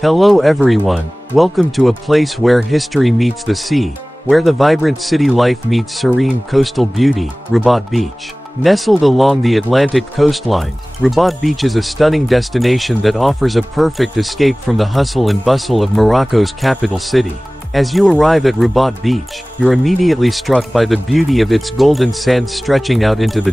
Hello everyone, welcome to a place where history meets the sea, where the vibrant city life meets serene coastal beauty, Rabat Beach. Nestled along the Atlantic coastline, Rabat Beach is a stunning destination that offers a perfect escape from the hustle and bustle of Morocco's capital city. As you arrive at Rabat Beach, you're immediately struck by the beauty of its golden sands stretching out into the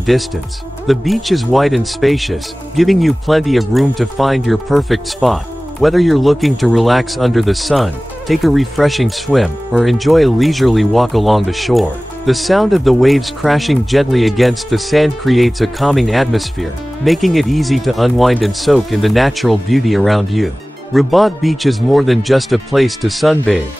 distance. The beach is wide and spacious, giving you plenty of room to find your perfect spot. Whether you're looking to relax under the sun, take a refreshing swim, or enjoy a leisurely walk along the shore, the sound of the waves crashing gently against the sand creates a calming atmosphere, making it easy to unwind and soak in the natural beauty around you. Rabat Beach is more than just a place to sunbathe,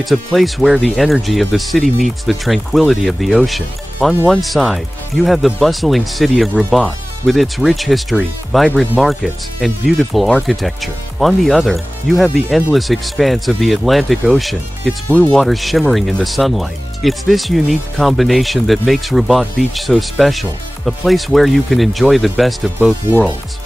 it's a place where the energy of the city meets the tranquility of the ocean. On one side, you have the bustling city of Rabat, with its rich history, vibrant markets, and beautiful architecture. On the other, you have the endless expanse of the Atlantic Ocean, its blue waters shimmering in the sunlight. It's this unique combination that makes Rabat Beach so special, a place where you can enjoy the best of both worlds.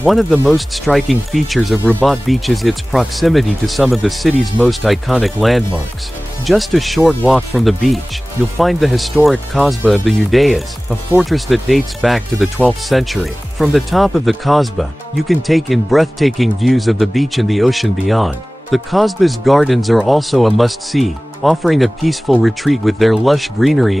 One of the most striking features of Rabat Beach is its proximity to some of the city's most iconic landmarks. Just a short walk from the beach, you'll find the historic Kasbah of the Udayas, a fortress that dates back to the 12th century. From the top of the Kasbah, you can take in breathtaking views of the beach and the ocean beyond. The Kasbah's gardens are also a must-see, offering a peaceful retreat with their lush greenery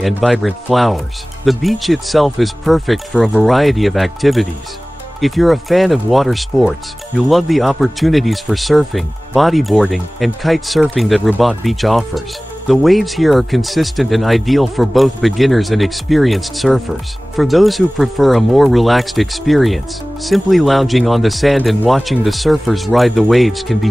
and vibrant flowers. The beach itself is perfect for a variety of activities, if you're a fan of water sports, you'll love the opportunities for surfing, bodyboarding, and kite surfing that Rabat Beach offers. The waves here are consistent and ideal for both beginners and experienced surfers. For those who prefer a more relaxed experience, simply lounging on the sand and watching the surfers ride the waves can be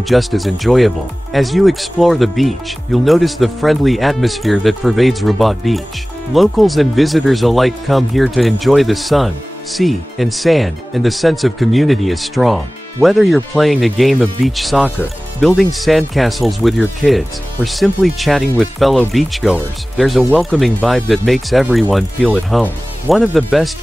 just as enjoyable. As you explore the beach, you'll notice the friendly atmosphere that pervades Rabat Beach. Locals and visitors alike come here to enjoy the sun, sea, and sand, and the sense of community is strong. Whether you're playing a game of beach soccer, building sandcastles with your kids, or simply chatting with fellow beachgoers, there's a welcoming vibe that makes everyone feel at home. One of the best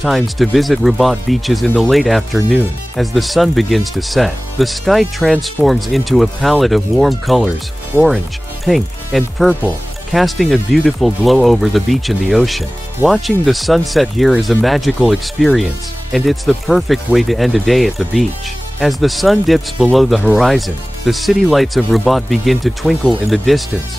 times to visit Rabat Beach is in the late afternoon, as the sun begins to set. The sky transforms into a palette of warm colors, orange, pink, and purple, casting a beautiful glow over the beach and the ocean. Watching the sunset here is a magical experience, and it's the perfect way to end a day at the beach. As the sun dips below the horizon, the city lights of Rabat begin to twinkle in the distance,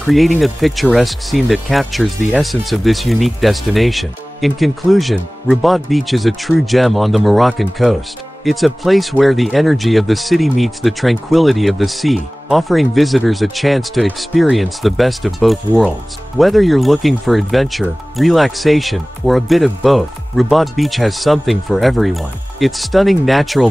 creating a picturesque scene that captures the essence of this unique destination. In conclusion, Rabat Beach is a true gem on the Moroccan coast. It's a place where the energy of the city meets the tranquility of the sea, offering visitors a chance to experience the best of both worlds. Whether you're looking for adventure, relaxation, or a bit of both, Rabat Beach has something for everyone. Its stunning natural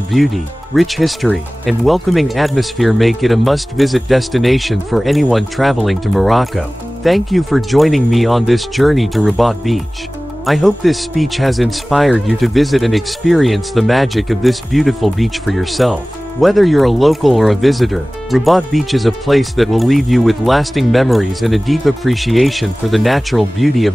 beauty, rich history, and welcoming atmosphere make it a must-visit destination for anyone traveling to Morocco. Thank you for joining me on this journey to Rabat Beach. I hope this speech has inspired you to visit and experience the magic of this beautiful beach for yourself. Whether you're a local or a visitor, Rabat Beach is a place that will leave you with lasting memories and a deep appreciation for the natural beauty of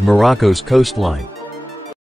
Morocco's coastline.